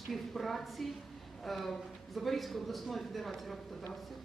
співпраці е, Запорізької обласної федерації роботодавців,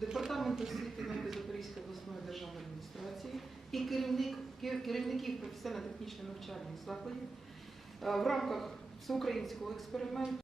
Департаменту освіти науки Запорізької обласної державної адміністрації і керівник, керівників професійно-технічних навчальних закладів е, в рамках всеукраїнського експерименту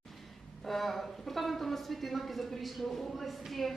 Е, Департаментом освіти і науки Запорізької області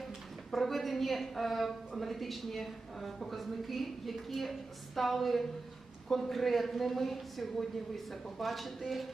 проведені аналітичні показники, які стали конкретними. Сьогодні ви це побачите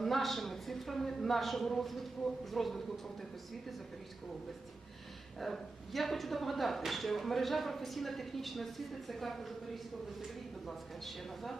нашими цифрами нашого розвитку з розвитку профтехосвіти Запорізької області. Е, Я хочу нагадати, що мережа професійно-технічної освіти це карта Запорізької області. Будь ласка, ще назад.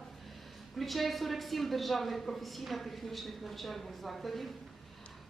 Включає 47 державних професійно-технічних навчальних закладів.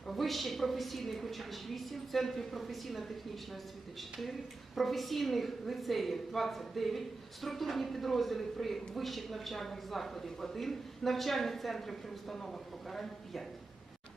Вищих професійних училищ 8, центрів професійно-технічної освіти 4, професійних ліцеїв 29, структурні підрозділи при вищих навчальних закладів 1, навчальні центри при установах покарань 5.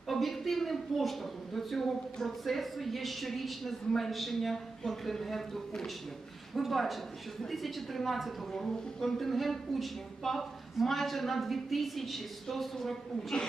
Об'єктивним поштовхом до цього процесу є щорічне зменшення контингенту учнів. Ви бачите, що з 2013 року контингент учнів впав майже на 2140 учнів.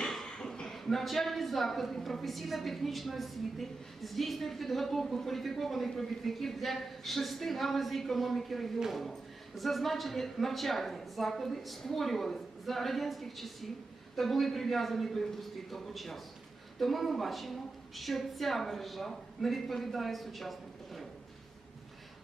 Навчальні заклади професійно-технічної освіти здійснюють підготовку кваліфікованих робітників для шести галузей економіки регіону. Зазначені навчальні заклади створювалися за радянських часів та були прив'язані до індустрії того часу. Тому ми бачимо, що ця мережа не відповідає сучасним.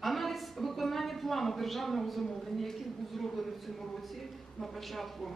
Аналіз виконання плану державного замовлення, який був зроблений в цьому році на початку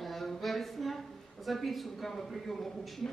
е, вересня, за підсумками прийому учнів,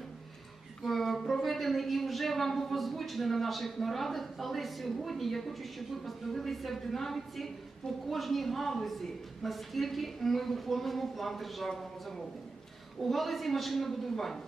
е, проведений і вже вам був озвучений на наших нарадах, але сьогодні я хочу, щоб ви подивилися в динаміці по кожній галузі, наскільки ми виконуємо план державного замовлення. У галузі машинобудування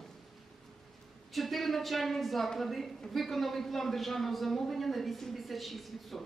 Чотири навчальних заклади виконали план державного замовлення на 86%.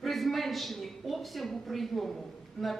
При зменшенні обсягу прийому на 5%.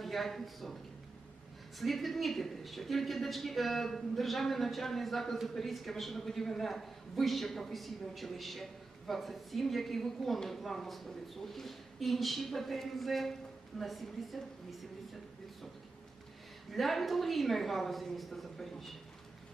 Слід відмітити, що тільки е, державний навчальний заклад Запорізьке машинобудівне вище професійне училище 27, який виконує план на 100%, інші ПТНЗ на 70-80%. Для металургійної галузі міста Запоріжжя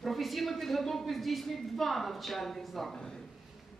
професійну підготовку здійснюють два навчальних заклади,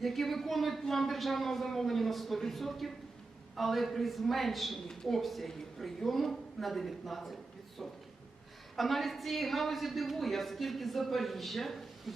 які виконують план державного замовлення на 100%, але при зменшенні обсягів прийому на 19%. Аналіз цієї галузі дивує, оскільки Запоріжжя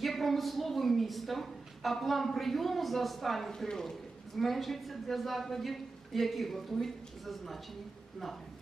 є промисловим містом, а план прийому за останні три роки зменшується для закладів, які готують зазначені напрямки.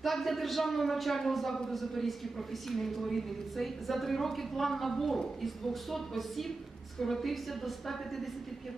Так, для державного навчального закладу Запорізький професійний інклорідний ліцей за три роки план набору із 200 осіб скоротився до 155.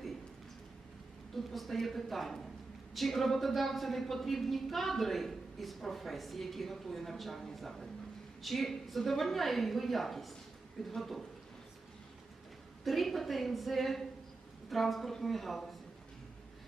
Тут постає питання, чи роботодавцю не потрібні кадри із професії, які готує навчальний заклад, чи задовольняє його якість підготовки? Три ПТНЗ транспортної галузі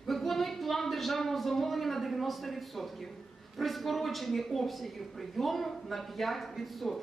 виконують план державного замовлення на 90% при скороченні обсягів прийому на 5%.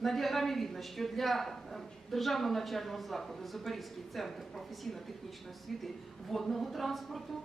На діаграмі видно, що для е, державного навчального закладу Запорізький центр професійно-технічної освіти водного транспорту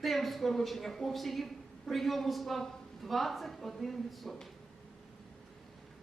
темп скорочення обсягів прийому склав 21%.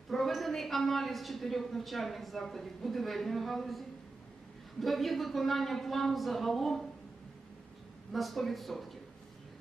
Проведений аналіз чотирьох навчальних закладів будівельної галузі довів виконання плану загалом на 100%.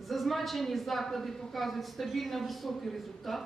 Зазначені заклади показують стабільно високий результат,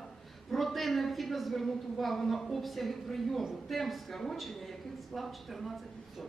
проте необхідно звернути увагу на обсяги прийому, темп скорочення, яких склав 14%.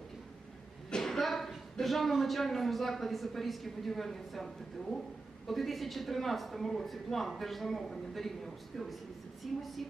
Так, в Державному навчальному закладі Запорізький будівельний центр ТТО у 2013 році план держзамовлення дорівнював 187 осіб,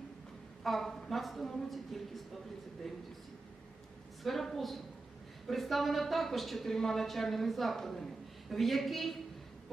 а в 2015 році тільки 139 осіб. Сфера послуг представлена також чотирма навчальними закладами, в яких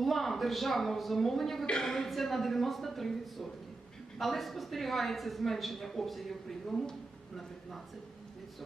план державного замовлення виконується на 93%, але спостерігається зменшення обсягів прийому на 15%.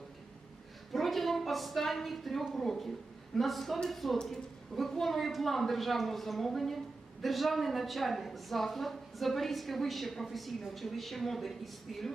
Протягом останніх трьох років на 100% виконує план державного замовлення Державний навчальний заклад Запорізьке вище професійне училище моди і стилю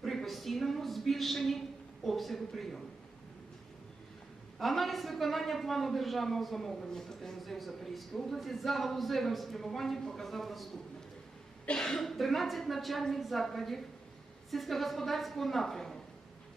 при постійному збільшенні обсягу прийому. Аналіз виконання плану державного замовлення ПТМЗ в Запорізькій області за галузевим спрямуванням показав наступне. 13 навчальних закладів сільськогосподарського напряму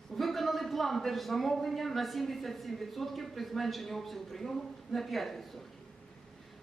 виконали план держзамовлення на 77% при зменшенні обсягу прийому на 5%.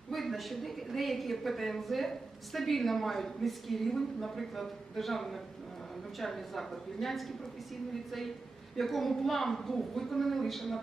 Видно, що деякі ПТМЗ стабільно мають низький рівень, наприклад, державний е, навчальний заклад Вільнянський професійний ліцей, в якому план був виконаний лише на 38%.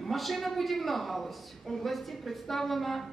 Машинобудівна галузь області представлена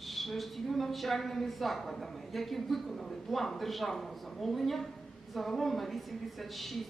шістю навчальними закладами, які виконали план державного замовлення загалом на 86,4%,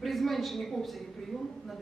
при зменшенні обсягів прийому на 19%.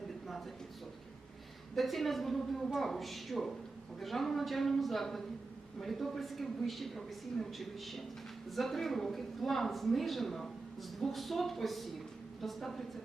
Доцільно звернути увагу, що у державному навчальному закладі Мелітопольське вище професійне училище за три роки план знижено з 200 осіб до 130.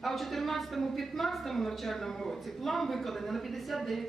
А в 14-15 навчальному році план виконаний на 59%.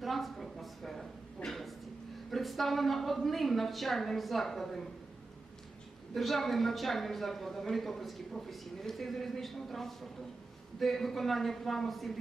Транспортна сфера області представлена одним навчальним закладом, державним навчальним закладом Мелітопольський професійний ліцей залізничного транспорту, де виконання плану 77%.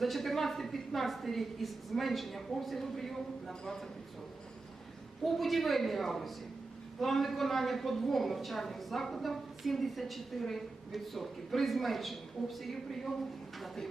За 14-15 рік із зменшенням обсягу прийому на 20%. У будівельній галузі план виконання по двом навчальним закладам 74%, при зменшенні обсягів прийому на 3%.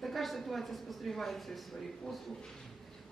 Така ж ситуація спостерігається і в сфері послуг.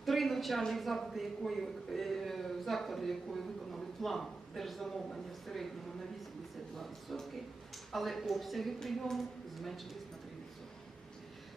Три навчальних заклади, якої, е, заклади, якої виконали план держзамовлення в середньому на 82%, але обсяги прийому зменшились на 3%.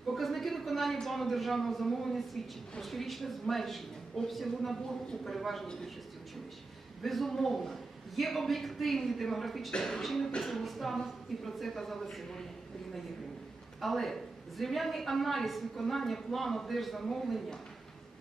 Показники виконання плану державного замовлення свідчать про щорічне зменшення обсягу набору у переважній більшості училищ. Безумовно, є об'єктивні демографічні причини цього стану, і про це казала сьогодні Ліна Євгенівна. Але зрівнянний аналіз виконання плану держзамовлення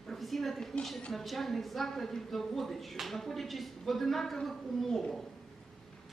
професійно-технічних навчальних закладів доводить, що знаходячись в одинакових умовах,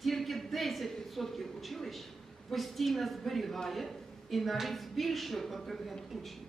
тільки 10% училищ постійно зберігає і навіть збільшує контингент учнів,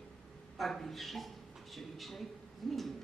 а більшість щорічно змінює.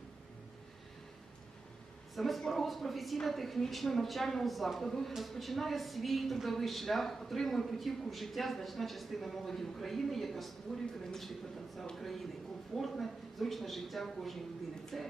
Саме з порогу з професійно-технічного навчального закладу розпочинає свій трудовий шлях, отримує путівку в життя значна частина молоді України, яка створює економічний потенціал країни, комфортне, зручне життя в кожної людини. Це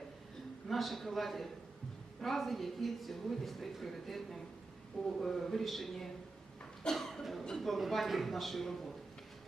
наші крилаті фрази, які сьогодні стають пріоритетним у е, вирішенні е, планування нашої роботи.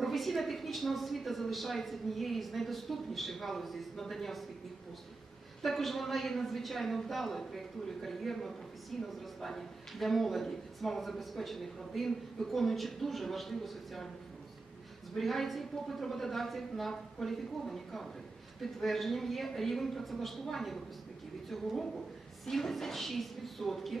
Професійна технічна освіта залишається однією з найдоступніших галузей надання освітніх послуг. Також вона є надзвичайно вдалою траєкторією кар'єрного професійного зростання для молоді з малозабезпечених родин, виконуючи дуже важливу соціальну функцію. Зберігається і попит роботодавців на кваліфіковані кадри. Підтвердженням є рівень працевлаштування випускників. І цього року 76%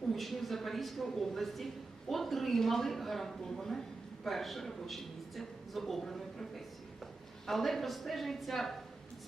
учнів Запорізької області отримали гарантоване перше робоче місце за обраною професією. Але простежується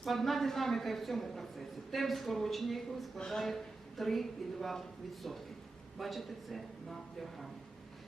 складна динаміка в цьому процесі. Темп скорочення якої складає 3,2%. Бачите це на діаграмі.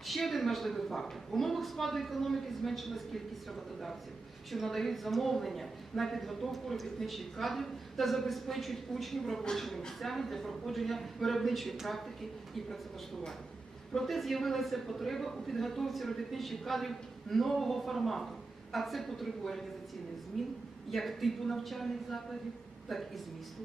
Ще один важливий фактор. В умовах спаду економіки зменшилась кількість роботодавців, що надають замовлення на підготовку робітничих кадрів та забезпечують учнів робочими місцями для проходження виробничої практики і працевлаштування. Проте з'явилася потреба у підготовці робітничих кадрів нового формату, а це потребує організаційних змін як типу навчальних закладів, так і змісту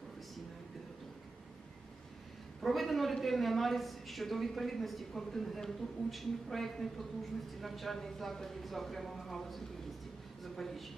професійної підготовки. Проведено ретельний аналіз щодо відповідності контингенту учнів проєктної потужності навчальних закладів за окремими галузями в місті Запоріжжя.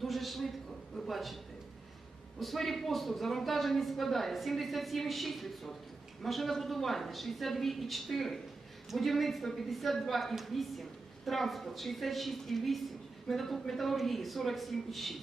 Дуже швидко, ви бачите, у сфері послуг завантаженість складає 77,6%, машинобудування 62,4%, будівництво 52,8%, транспорт 66,8%, металургії 47,6%.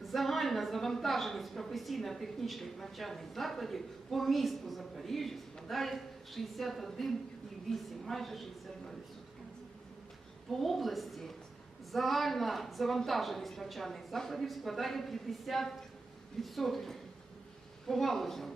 Загальна завантаженість професійно-технічних навчальних закладів по місту Запоріжжя складає 61,8, майже 62%. По області загальна завантаженість навчальних закладів складає 50%. По галузям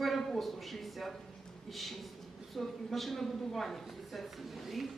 сфера послуг 66%, машинобудування 57,3%,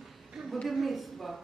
будівництва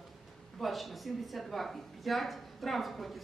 бачимо 72,5%, транспорті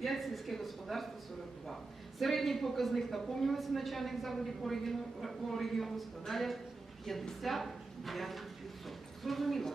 49,5%, сільське господарство 42%. Середній показник наповнюваності навчальних закладів по регіону, по регіону складає 55%. Зрозуміло,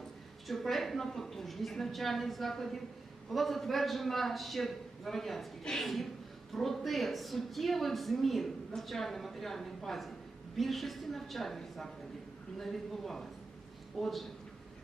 що проєктна потужність навчальних закладів була затверджена ще за радянських часів, проте суттєвих змін в навчально-матеріальній базі більшості навчальних закладів не відбувалася. Отже,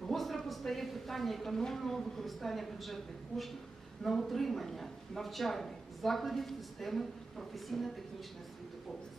гостро постає питання економного використання бюджетних коштів на утримання навчальних закладів системи професійно-технічної освіти області.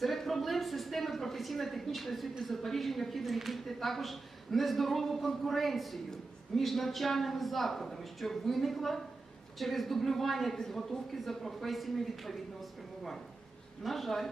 Серед проблем системи професійно-технічної освіти Запоріжжя необхідно відмітити також нездорову конкуренцію між навчальними закладами, що виникла через дублювання підготовки за професіями відповідного спрямування. На жаль,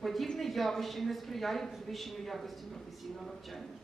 подібне явище не сприяє підвищенню якості професійного навчання.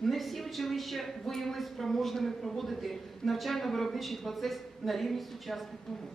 Не всі училища виявилися спроможними проводити навчально-виробничий процес на рівні сучасних умов.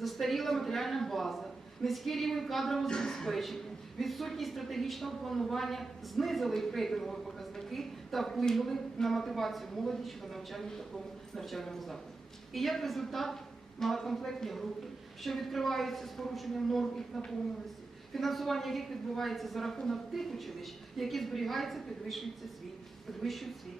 Застаріла матеріальна база, низький рівень кадрового забезпечення, відсутність стратегічного планування знизили їх рейтингові показники та вплинули на мотивацію молоді щодо навчання в такому навчальному закладі. І як результат малокомплектні групи, що відкриваються з порушенням норм їх наповненості, фінансування яких відбувається за рахунок тих училищ, які зберігаються, підвищуються свій, підвищують свій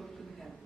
контингент.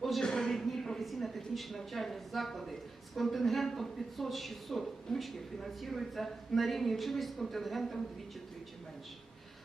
Отже, провідні професійно-технічні навчальні заклади з контингентом 500-600 учнів фінансуються на рівні училищ з контингентом вдвічі-тричі менше.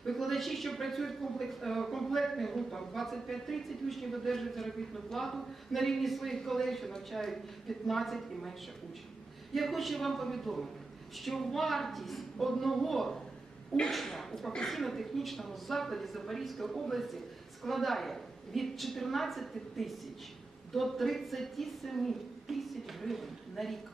Викладачі, що працюють в е, комплектних групах 25-30 учнів, одержують заробітну плату на рівні своїх колег, що навчають 15 і менше учнів. Я хочу вам повідомити, що вартість одного учня у професійно-технічному закладі Запорізької області складає від 14 тисяч до 37 тисяч гривень на рік.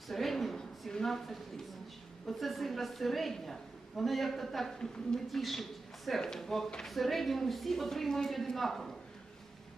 В середньому 17 тисяч. Оце цифра середня, вона як-то так не тішить серце, бо в середньому всі отримують одинаково,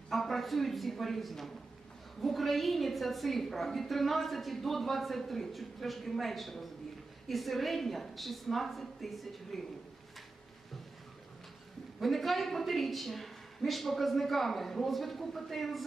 а працюють всі по-різному. В Україні ця цифра від 13 до 23, чуть трошки менше розбір. І середня 16 тисяч гривень. Виникає протиріччя між показниками розвитку ПТНЗ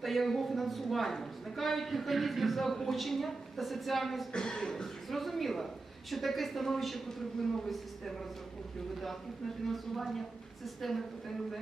та його фінансуванням. Зникають механізми заохочення та соціальної справедливості. Зрозуміло, що таке становище потребує нової системи розрахунків видатків на фінансування системи ПТНЗ,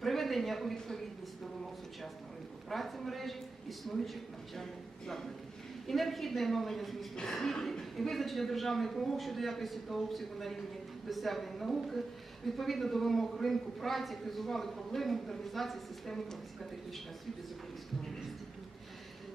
приведення у відповідність до вимог сучасного ринку праці мережі існуючих навчальних закладів. І необхідне оновлення змісту освіти і визначення державних вимог щодо якості та обсягу на рівні досягнень науки, відповідно до вимог ринку праці, кризували проблему модернізації системи професійно-технічної освіти Запорізької області.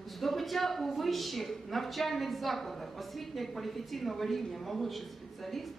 Здобуття у вищих навчальних закладах освітньо кваліфікаційного рівня молодший спеціаліст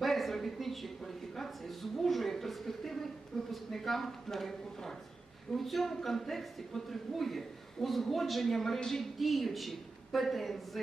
без робітничої кваліфікації звужує перспективи випускникам на ринку праці. І у цьому контексті потребує узгодження мережі діючих ПТНЗ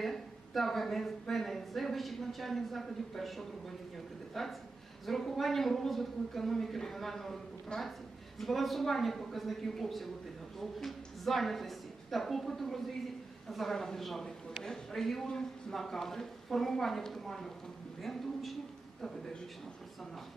та ВНЗ вищих навчальних закладів першого другого рівня акредитації з урахуванням розвитку економіки регіонального ринку праці, збалансування показників обсягу підготовки, зайнятості та попиту в розрізі загальнодержавних потреб регіону на кадри, формування оптимального контингенту учнів та педагогічного персоналу.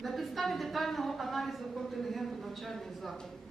На підставі детального аналізу контингенту навчальних закладів,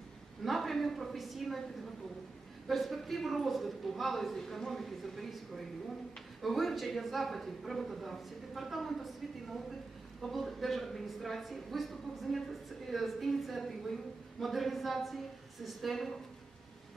напрямів професійної підготовки, перспектив розвитку галузі економіки Запорізького регіону, вивчення запитів роботодавців, департамент освіти і науки облдержадміністрації виступив з з ініціативою модернізації системи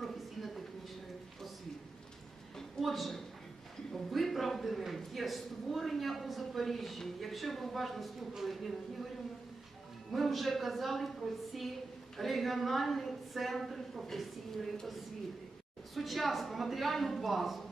професійно-технічної освіти. Отже, виправданим є створення у Запоріжжі. Якщо ви уважно слухали Ніну Ігорівну, ми вже казали про ці регіональні центри професійної освіти. Сучасну матеріальну базу,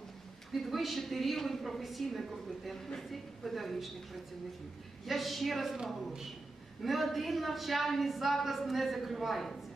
підвищити рівень професійної компетентності педагогічних працівників. Я ще раз наголошую, не один навчальний заклад не закривається.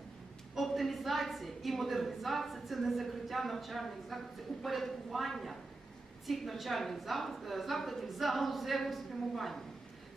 Оптимізація і модернізація це не закриття навчальних закладів, це упорядкування цих навчальних е, закладів за галузевим спрямуванням.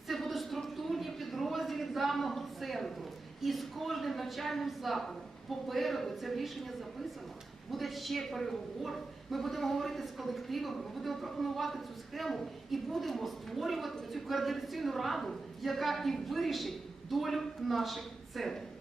Це будуть структурні підрозділи даного центру. І з кожним навчальним закладом попереду це рішення записано. Буде ще переговори. Ми будемо говорити з колективами, ми будемо пропонувати цю схему і будемо створювати цю координаційну раду, яка і вирішить долю наших центрів.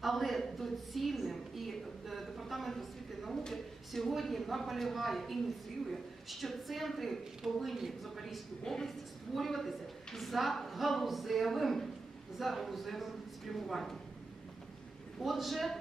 Але доцільним і е, департамент освіти і науки сьогодні наполягає, ініціює, що центри повинні в Запорізькій області створюватися за галузевим, за галузевим спрямуванням. Отже,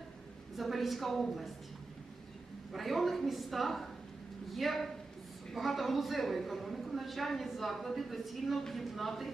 Запорізька область. В районних містах є з багатогалузевою економікою навчальні заклади доцільно об'єднати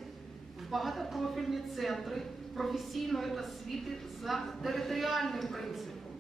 в багатопрофільні центри професійної освіти за територіальним принципом,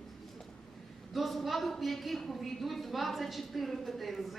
до складу яких увійдуть 24 ПТНЗ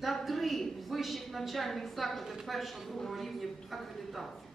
та 3 вищих навчальних заклади першого-другого рівня акредитації.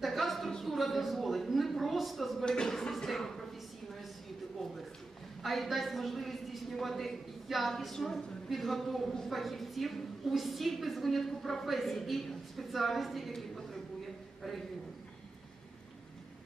Така структура дозволить не просто зберегти систему професійної освіти області, а й дасть можливість здійснювати якісну підготовку фахівців усіх без винятку професій і спеціальностей, які потребує регіон.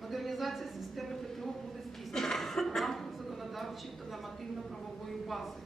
Модернізація системи ПТО буде здійснюватися в рамках законодавчої та нормативно-правової бази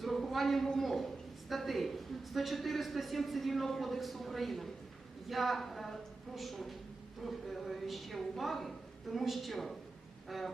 з урахуванням умов статей 104 107 Цивільного кодексу України. Я е, прошу трохи е, ще уваги, тому що е,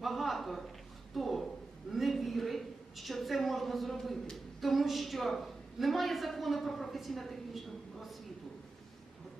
багато хто не вірить, що це можна зробити, тому що немає закону про професійно-технічну освіту.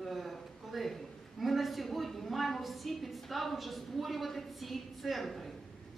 Е, Колеги, ми на сьогодні маємо всі підстави вже створювати ці центри.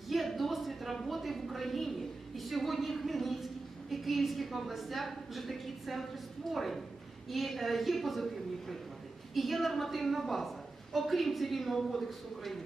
Є досвід роботи в Україні, і сьогодні і Хмельницькій, і Київських областях вже такі центри створені. І е, є позитивні приклади, і є нормативна база, окрім Цивільного кодексу України.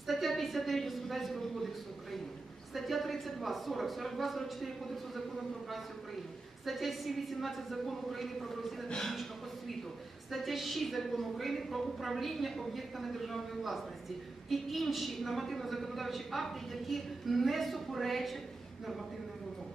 Стаття 59 Господарського кодексу України, стаття 32, 40, 42, 44 Кодексу закону про працю України, стаття 7, 18 Закону України про професійно-технічну освіту, стаття 6 Закону України про управління об'єктами державної власності і інші нормативно-законодавчі акти, які не суперечать нормативним вимогам.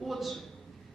Отже,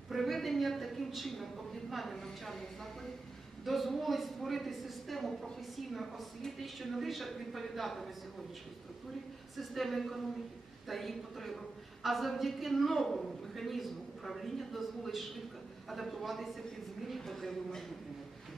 приведення таким чином об'єднання навчальних закладів дозволить створити систему професійної освіти, що не лише відповідатиме сьогоднішній структурі системи економіки та її потребам, а завдяки новому механізму управління дозволить швидко адаптуватися під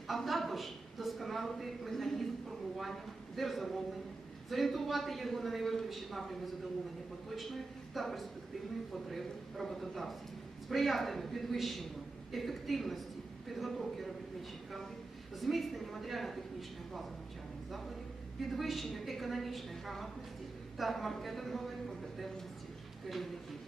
а також досконалити механізм формування держзамовлення, зорієнтувати його на найважливіші напрями задоволення поточної та перспективної потреби роботодавців, сприятиме підвищенню ефективності підготовки робітничих кадрів, зміцненню матеріально-технічної бази навчальних закладів, підвищенню економічної грамотності та маркетингової компетентності керівників.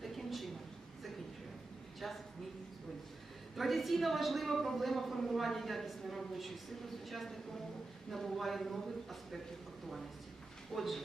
Таким чином, закінчуємо. Час мій. Традиційно важлива проблема формування якісної робочої сили сучасних умовах набуває нових аспектів актуальності. Отже,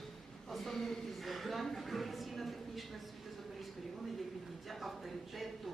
основним із завдань професійно-технічної освіти Запорізького району є підняття авторитету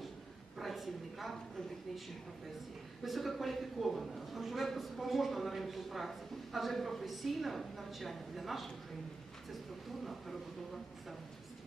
працівника робітничої професії, висококваліфікованого, конкурентоспроможного на ринку праці, адже професійне навчання для нашої країни це структурна перебудова самості.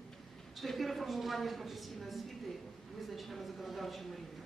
Шляхи реформування професійної освіти визначені на законодавчому рівні.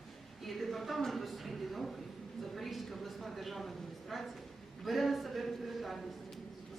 І департамент освіти і науки Запорізької обласної державної адміністрації бере на себе відповідальність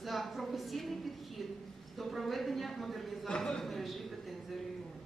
за професійний підхід до проведення модернізації мережі ПТНЗ регіону.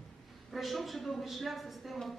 Пройшовши довгий шлях, система е,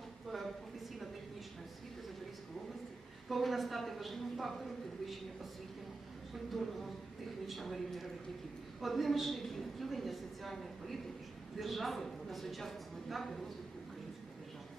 професійно-технічної освіти Запорізької області повинна стати важливим фактором підвищення освітнього, культурного, технічного рівня робітників. Одним із шляхів втілення соціальної політики держави на сучасному етапі розвитку української держави.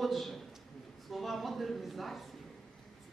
Отже, слова модернізації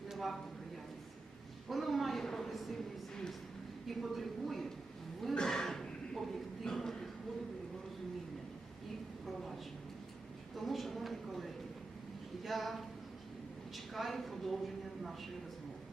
не варто боятися. Воно має прогресивний зміст і потребує вираження об'єктивного підходу до його розуміння і впровадження. Тому, шановні колеги, я чекаю продовження нашої розмови.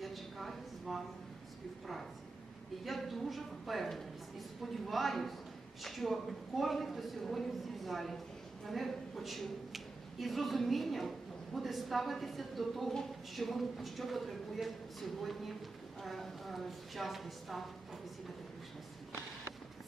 Я чекаю з вами співпраці. І я дуже впевнений і сподіваюся, що кожен, хто сьогодні в цій залі мене почув і з розумінням буде ставитися до того, що що потребує сьогодні е, е, сучасний став професійно-технічної освіти.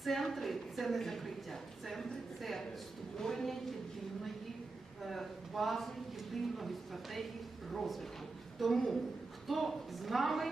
Центри це не закриття, центри це створення єдиної е, бази, єдиної стратегії розвитку. Тому хто з нами,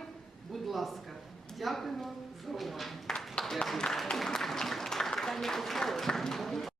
будь ласка, дякуємо за увагу.